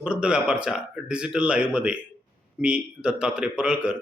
समृद्ध व्यापारच्या डिजिटल लाईव्हमध्ये मी दत्तात्रय परळकर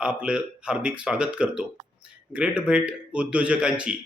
आपलं हार्दिक स्वागत करतो. ग्रेट भेट उद्योजकांची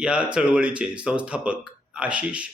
या चळवळीचे संस्थापक आशिष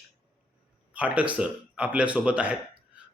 फाटक सर आपल्यासोबत आहेत.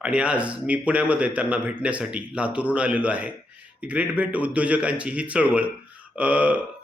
आणि आज मी पुण्यामध्ये त्यांना भेटण्यासाठी लातूरून आलेलो आहे. ग्रेट भेट उद्योजकांची ही चळवळ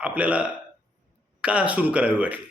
आपल्याला का सुरू करावी वाटली?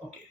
ओके.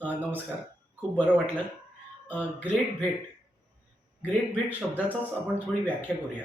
नमस्कार. खूप बरं वाटलं. ग्रेट भेट ग्रेट भेट शब्दाचाच आपण थोडी व्याख्या करूया.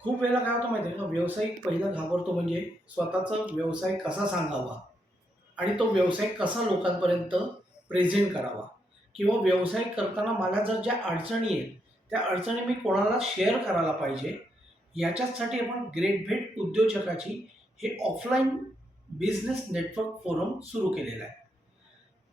खूप वेळेला काय होतं माहिती आहे का? व्यावसायिक पहिलं घाबरतो म्हणजे स्वतःचा व्यवसाय कसा सांगावा आणि तो व्यवसाय कसा लोकांपर्यंत प्रेझेंट करावा? किंवा व्यवसाय करताना मला जर ज्या अडचणी आहेत त्या अडचणी मी कोणाला शेअर करायला पाहिजे याच्याचसाठी आपण ग्रेट भेट उद्योजकाची हे ऑफलाईन बिझनेस नेटवर्क फोरम सुरू केलेला आहे.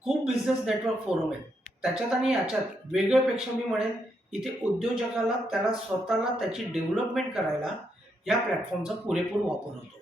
खूप बिझनेस नेटवर्क फोरम आहेत. त्याच्यात आणि याच्यात वेगळ्यापेक्षा मी म्हणेन इथे उद्योजकाला त्याला स्वतःला त्याची डेव्हलपमेंट करायला या प्लॅटफॉर्मचा पुरेपूर वापर होतो.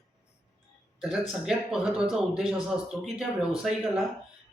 त्याच्यात सगळ्यात महत्त्वाचा उद्देश असा असतो की त्या व्यावसायिकाला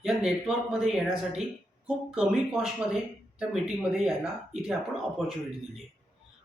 या नेटवर्कमध्ये येण्यासाठी खूप कमी कॉस्टमध्ये त्या मीटिंगमध्ये यायला इथे आपण ऑपॉर्च्युनिटी दिली आहे.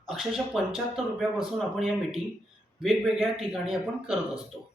अक्षरशः पंच्याहत्तर रुपयापासून आपण या मीटिंग वेगवेगळ्या ठिकाणी आपण करत असतो.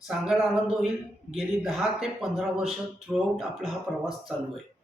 सांगायला आनंद होईल गेली दहा ते पंधरा वर्ष थ्रूआउट आपला हा प्रवास चालू आहे.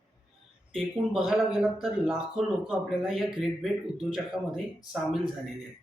एकूण बघायला गेलात तर लाखो लोक आपल्याला या ग्रेट बेट उद्योजकामध्ये सामील झालेले आहेत.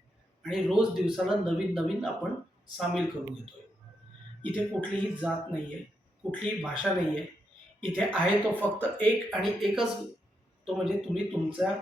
आणि रोज दिवसाला नवीन नवीन आपण सामील करून घेतोय. इथे कुठलीही जात नाही आहे कुठलीही भाषा नाही आहे इथे आहे तो फक्त एक आणि एकच तो म्हणजे तुम्ही तुमचा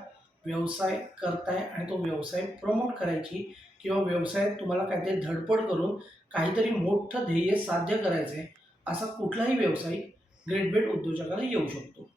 व्यवसाय करताय आणि तो व्यवसाय प्रमोट करायची किंवा व्यवसायात तुम्हाला काहीतरी धडपड करून काहीतरी मोठं ध्येय साध्य करायचं आहे असा कुठलाही व्यावसायिक ग्रेट बेट उद्योजकाला येऊ शकतो.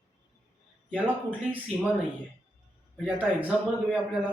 याला कुठलीही सीमा नाही आहे म्हणजे आता एक्झाम्पल घेऊया आपल्याला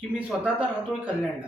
की मी स्वतः तर राहतोय कल्याणला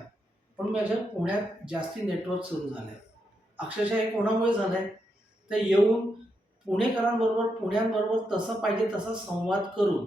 पण माझ्या पुण्यात जास्ती नेटवर्क सुरू झालं आहे अक्षरशः हे कोणामुळे झालं आहे तर येऊन पुणेकरांबरोबर पुण्यांबरोबर तसं पाहिजे तसा संवाद करून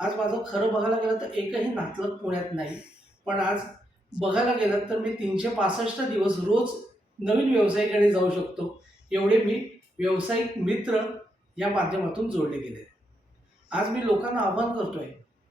आज माझं खरं बघायला गेलं तर एकही नातलग पुण्यात नाही. पण आज बघायला गेलं तर मी तीनशे पासष्ट दिवस रोज नवीन व्यवसायाकडे जाऊ शकतो. एवढे मी व्यावसायिक मित्र या माध्यमातून जोडले गेले आज मी लोकांना आव्हान करतोय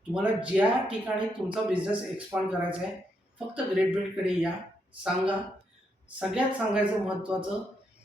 तुम्हाला ज्या ठिकाणी तुमचा बिझनेस एक्सपांड करायचा आहे फक्त ग्रेट बेटकडे या सांगा. सगळ्यात सांगायचं महत्त्वाचं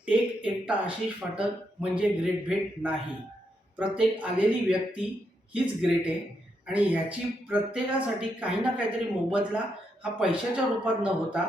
एक एकटा आशिष फाटक म्हणजे ग्रेट भेट नाही. प्रत्येक आलेली व्यक्ती हीच ग्रेट आहे आणि ह्याची प्रत्येकासाठी काही ना काहीतरी मोबदला हा पैशाच्या रूपात न होता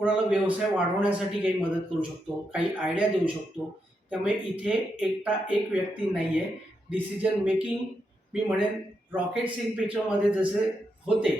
कोणाला व्यवसाय वाढवण्यासाठी काही मदत करू शकतो काही आयडिया देऊ शकतो. त्यामुळे इथे एकटा एक व्यक्ती नाही आहे डिसिजन मेकिंग मी म्हणेन रॉकेट सिंग पिक्चरमध्ये जसे होते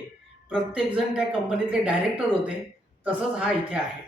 प्रत्येकजण त्या कंपनीतले डायरेक्टर होते तसंच हा इथे आहे.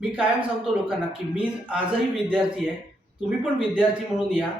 मी कायम सांगतो लोकांना की मी आजही विद्यार्थी आहे तुम्ही पण विद्यार्थी म्हणून या.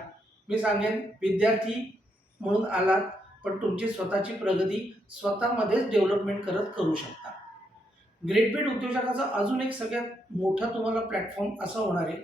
मी सांगेन विद्यार्थी म्हणून आलात पण तुमची स्वतःची प्रगती स्वतःमध्येच डेव्हलपमेंट करत करू शकता. ग्रेट बेट उद्योजकाचा अजून एक सगळ्यात मोठा तुम्हाला प्लॅटफॉर्म असा होणार आहे.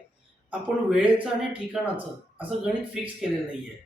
आपण वेळेचं आणि ठिकाणाचं असं गणित फिक्स केलेलं नाही आहे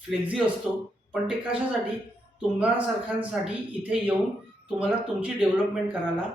फ्लेक्झी असतो पण ते कशासाठी? तुम्हासारख्यांसाठी इथे येऊन तुम्हाला तुमची डेव्हलपमेंट करायला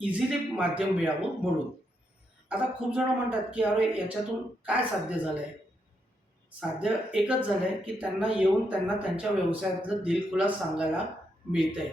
इझिली माध्यम मिळावं म्हणून. आता खूप जण म्हणतात की अरे याच्यातून काय साध्य झालं आहे साध्य एकच झालं आहे की त्यांना येऊन त्यांना त्यांच्या व्यवसायातलं दिलखुलास सांगायला मिळतं आहे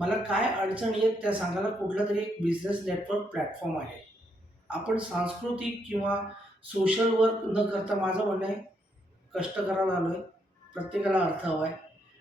मला काय अडचणी आहेत त्या सांगायला कुठला तरी एक बिझनेस नेटवर्क प्लॅटफॉर्म आहे. आपण सांस्कृतिक किंवा सोशल वर्क न करता माझं म्हणणं आहे कष्ट करायला आलो आहे प्रत्येकाला अर्थ हवा आहे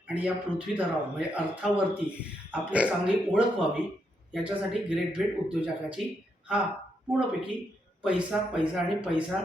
आणि या पृथ्वीधरावर म्हणजे अर्थावरती आपली चांगली ओळख व्हावी याच्यासाठी ग्रेट भेट उद्योजकाची हा पूर्णपैकी पैसा पैसा आणि पैसा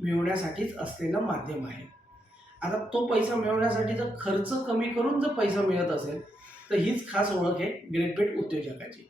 मिळवण्यासाठीच असलेलं माध्यम आहे. आता तो पैसा मिळवण्यासाठी जर खर्च कमी करून जर पैसा मिळत असेल तर हीच खास ओळख आहे ग्रेट भेट उद्योजकाची.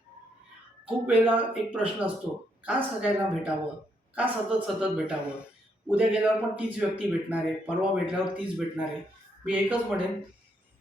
खूप वेळेला एक प्रश्न असतो का सगळ्यांना भेटावं? का सतत सतत भेटावं? उद्या गेल्यावर पण तीच व्यक्ती भेटणार आहे परवा भेटल्यावर तीच भेटणार आहे. मी एकच म्हणेन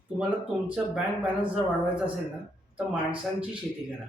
तुम्हाला तुमचं बँक बॅलन्स जर वाढवायचा असेल ना तर माणसांची शेती करा.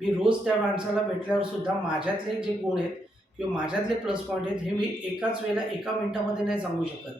मी रोज त्या माणसाला भेटल्यावर सुद्धा माझ्यातले जे गुण आहेत किंवा माझ्यातले प्लस पॉईंट आहेत हे मी एकाच वेळेला एका मिनिटामध्ये नाही सांगू शकत.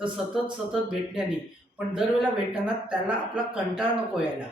तर सतत सतत भेटण्याने पण दरवेळेला भेटताना त्याला आपला कंटाळा नको यायला.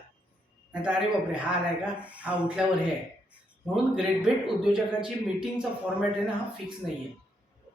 नाही तर अरे बापरे हा आलाय का? हा उठल्यावर हे आहे. म्हणून ग्रेट भेट उद्योजकाची मीटिंगचा फॉर्मॅट आहे ना हा फिक्स नाही आहे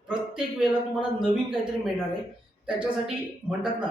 प्रत्येक वेळेला तुम्हाला नवीन काहीतरी मिळणार आहे. त्याच्यासाठी म्हणतात ना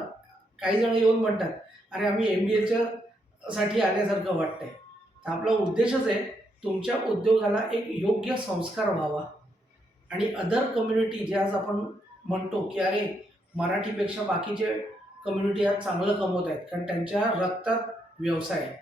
काही जण येऊन म्हणतात अरे आम्ही एम बी एच्या साठी आल्यासारखं वाटतंय. तर आपला उद्देशच आहे तुमच्या उद्योगाला एक योग्य संस्कार व्हावा. आणि अदर कम्युनिटी जे आज आपण म्हणतो की अरे मराठीपेक्षा बाकीचे कम्युनिटी आज चांगलं कमवत आहेत कारण त्यांच्या रक्तात व्यवसाय आहे.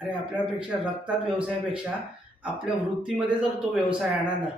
अरे आपल्यापेक्षा रक्तात व्यवसायापेक्षा आपल्या वृत्तीमध्ये जर तो व्यवसाय आणा ना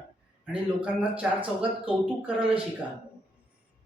आणि लोकांना चार चौघात कौतुक करायला शिका.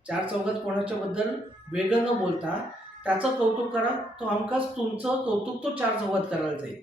चार चौघात कोणाच्याबद्दल वेगळं न बोलता त्याचं कौतुक करा तो हमखास तुमचं कौतुक तो चार चौघात करायला जाईल.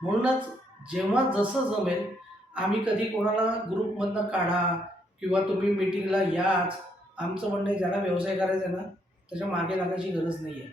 म्हणूनच जेव्हा जसं जमेल आम्ही कधी कोणाला ग्रुपमधनं काढा किंवा तुम्ही मीटिंगला याच. आमचं म्हणणं आहे ज्याला व्यवसाय करायचा आहे ना त्याच्यामागे लागायची गरज नाही आहे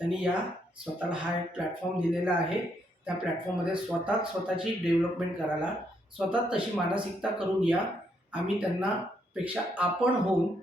त्यांनी या स्वतःला हा एक प्लॅटफॉर्म दिलेला आहे. त्या प्लॅटफॉर्ममध्ये स्वतःच स्वतःची डेव्हलपमेंट करायला स्वतः तशी मानसिकता करून या. आम्ही त्यांना पेक्षा आपण होऊन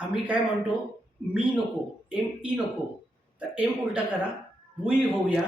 आम्ही काय म्हणतो? मी नको एम ई नको. तर एम उलटा करा वुई होऊया.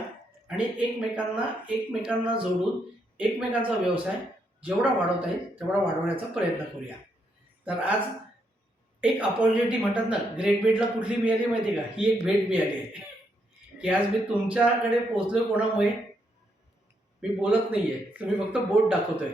आणि एकमेकांना एकमेकांना जोडून एकमेकांचा व्यवसाय जेवढा वाढवता येईल तेवढा वाढवण्याचा प्रयत्न करूया. तर आज एक अपॉर्च्युनिटी म्हणतात ना ग्रेट भेटला कुठली मिळाली माहिती आहे का? ही एक भेट मिळाली आहे. की आज मी तुमच्याकडे पोहोचलो कोणामुळे? मी बोलत नाही आहे तुम्ही फक्त बोट दाखवतोय.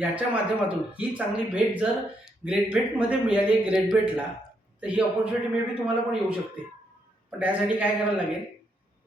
याच्या माध्यमातून ही चांगली भेट जर ग्रेट भेटमध्ये मिळाली आहे ग्रेट भेटला तर ही अपॉर्च्युनिटी मे बी तुम्हाला पण येऊ शकते. पण त्यासाठी काय करायला लागेल?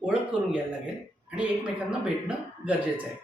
ओळख करून घ्यायला लागेल आणि एकमेकांना भेटणं गरजेचं आहे.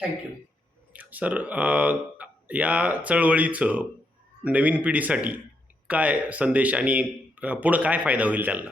थँक्यू सर या चळवळीचं नवीन पिढीसाठी काय संदेश आणि पुढं काय फायदा होईल त्यांना?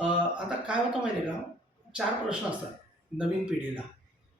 अ, आता काय होतं माहिती आहे का? चार प्रश्न असतात. नवीन पिढीला.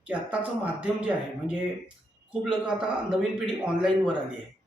की आत्ताचं माध्यम जे आहे म्हणजे खूप लोक आता नवीन पिढी ऑनलाईनवर आली आहे.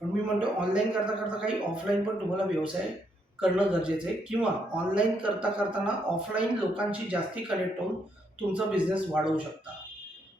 पण मी म्हणतो ऑनलाईन करता करता काही ऑफलाईन पण तुम्हाला व्यवसाय करणं गरजेचं आहे. किंवा ऑनलाईन करता करताना ऑफलाईन लोकांशी जास्ती कनेक्ट होऊन तुमचा बिझनेस वाढवू शकता.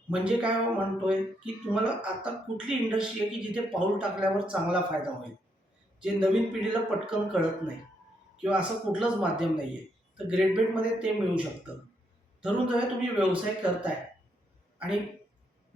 म्हणजे काय हो म्हणतोय की तुम्हाला आता कुठली इंडस्ट्री आहे की जिथे पाऊल टाकल्यावर चांगला फायदा होईल? जे नवीन पिढीला पटकन कळत नाही. किंवा असं कुठलंच माध्यम नाही आहे तर ग्रेट बेटमध्ये ते मिळू शकतं. धरून जर तुम्ही व्यवसाय करताय. आणि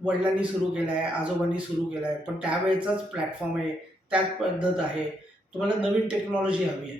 वडिलांनी सुरू केला आहे आजोबांनी सुरू केला आहे पण त्यावेळेचाच प्लॅटफॉर्म आहे त्याच पद्धत आहे. तुम्हाला नवीन टेक्नॉलॉजी हवी आहे.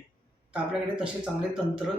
तर आपल्याकडे तसे चांगले तंत्र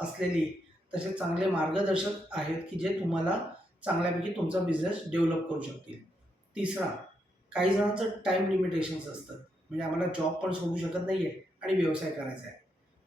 असलेली तसे चांगले मार्गदर्शक आहेत की जे तुम्हाला चांगल्यापैकी तुमचा बिझनेस डेव्हलप करू शकतील. तिसरा काही जणांचं टाईम लिमिटेशन्स असतं म्हणजे आम्हाला जॉब पण सोडू शकत नाही आहे आणि व्यवसाय करायचा आहे.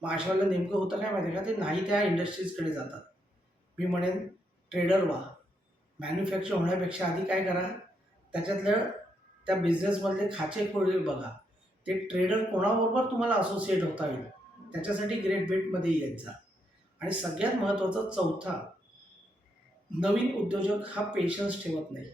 मग अशा वेळेला नेमकं होतं काय माहिती आहे का? ते नाही त्या इंडस्ट्रीजकडे जातात. मी म्हणेन ट्रेडर व्हा. मॅन्युफॅक्चर होण्यापेक्षा आधी काय करा त्याच्यातलं त्या बिझनेसमधले खाचे खोडे बघा. ते ट्रेडर कोणाबरोबर तुम्हाला असोसिएट होता येईल? त्याच्यासाठी ग्रेट बेटमध्ये येत जा. आणि सगळ्यात महत्त्वाचं चौथा नवीन उद्योजक हा पेशन्स ठेवत नाही.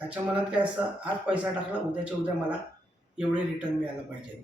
त्याच्या मनात काय असतं आज पैसा टाकला उद्याच्या उद्या मला एवढे रिटर्न मिळायला पाहिजे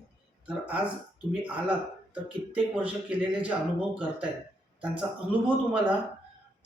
तर आज तुम्ही आलात तर कित्येक वर्ष केलेले जे अनुभव करतायत त्यांचा अनुभव तुम्हाला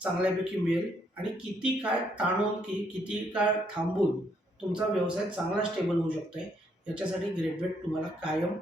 चांगल्यापैकी मिळेल. आणि किती काळ ताणून की किती काळ थांबून तुमचा व्यवसाय चांगला स्टेबल होऊ शकतोय याच्यासाठी ग्रेडबेट तुम्हाला कायम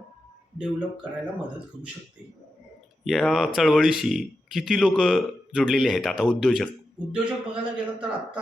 डेव्हलप करायला मदत करू शकते. या चळवळीशी किती लोक जोडलेले आहेत? आता उद्योजक. उद्योजक बघायला गेलं तर आत्ता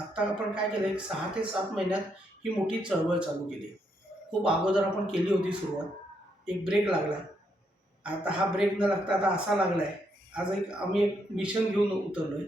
आत्ता आपण काय केलं एक सहा ते सात महिन्यात ही मोठी चळवळ चालू केली. खूप अगोदर आपण केली होती सुरुवात. एक ब्रेक लागला. आता हा ब्रेक न लागता आता असा लागला आहे आज एक आम्ही एक मिशन घेऊन उतरलो आहे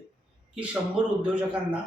की शंभर उद्योजकांना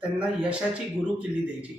त्यांना यशाची गुरु किल्ली द्यायची.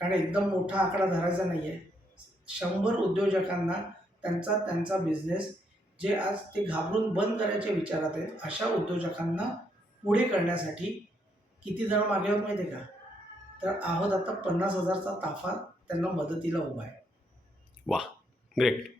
कारण एकदम मोठा आकडा धरायचा नाही आहे शंभर उद्योजकांना त्यांचा त्यांचा बिझनेस जे आज ते घाबरून बंद करायच्या विचारात आहेत अशा उद्योजकांना पुढे करण्यासाठी किती जण मागे माहिती आहे का? तर आहोत आता पन्नास हजारचा ताफा त्यांना मदतीला उभा आहे. वा ग्रेट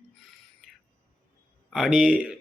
आणि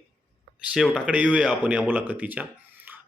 शेवटाकडे येऊया आपण या मुलाखतीच्या.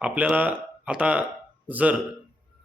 आपल्याला आता जर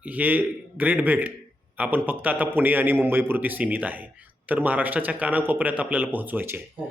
हे ग्रेट भेट आपण फक्त आता पुणे आणि मुंबईपुरती सीमित आहे तर महाराष्ट्राच्या कानाकोपऱ्यात आपल्याला पोहोचवायचे आहे. हो.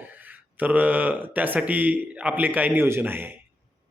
तर त्यासाठी आपले काय नियोजन आहे?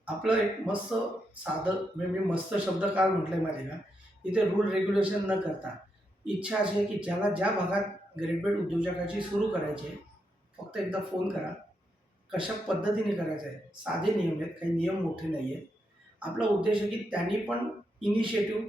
आपलं एक मस्त साधं म्हणजे मी मस्त शब्द काल म्हटलंय माझे का? इथे रूल रेग्युलेशन न करता इच्छा अशी आहे की ज्याला ज्या भागात ग्रेडबेड उद्योजकाची सुरू करायची आहे फक्त एकदा फोन करा. कशा पद्धतीने करायचं आहे? साधे नियम आहेत काही नियम मोठे नाही आहेत. आपला उद्देश आहे की त्यांनी पण इनिशिएटिव्ह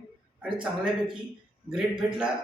आणि चांगल्यापैकी ग्रेट भेटला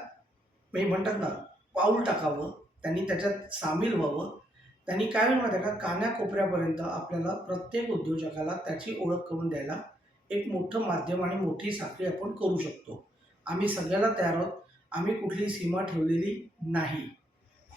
म्हणजे म्हणतात ना पाऊल टाकावं त्यांनी त्याच्यात सामील व्हावं. त्यांनी काय होईल माहिती आहे का? कान्याकोपऱ्यापर्यंत आपल्याला प्रत्येक उद्योजकाला त्याची ओळख करून द्यायला एक मोठं माध्यम आणि मोठी साखळी आपण करू शकतो. आम्ही सगळ्याला तयार आहोत आम्ही कुठली सीमा ठेवलेली नाही.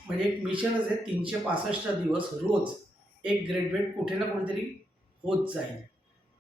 म्हणजे एक मिशनच आहे तीनशे पासष्ट दिवस रोज. एक ग्रेड्युएट कुठे ना कुठेतरी होत जाईल.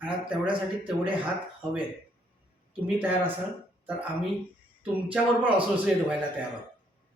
आणि तेवढ्यासाठी तेवढे हात हवेत. तुम्ही तयार असाल तर आम्ही तुमच्याबरोबर असोसिएट व्हायला तयार आहोत.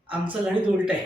आमचं गणित उलट आहे.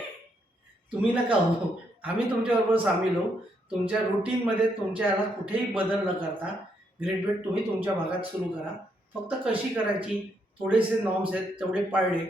तुम्ही नका हो. आम्ही तुमच्याबरोबर सामील हो. तुमच्या रुटीनमध्ये तुमच्या याला कुठेही बदल न करता ग्रेड्युएट तुम्ही तुमच्या भागात सुरू करा. फक्त कशी करायची? थोडेसे नॉर्म्स आहेत तेवढे पाळले.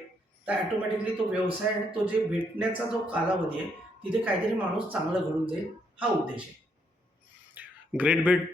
तर ॲटोमॅटिकली तो व्यवसाय आणि तो जे भेटण्याचा जो कालावधी आहे तिथे काहीतरी माणूस चांगलं घडून जाईल. हा उद्देश आहे. ग्रेट भेट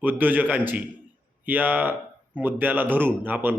उद्योजकांची या मुद्द्याला धरून आपण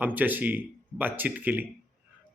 आमच्याशी बातचीत केली.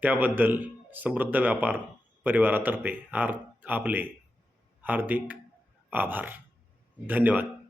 त्याबद्दल समृद्ध व्यापार परिवारातर्फे हार आपले हार्दिक आभार. धन्यवाद.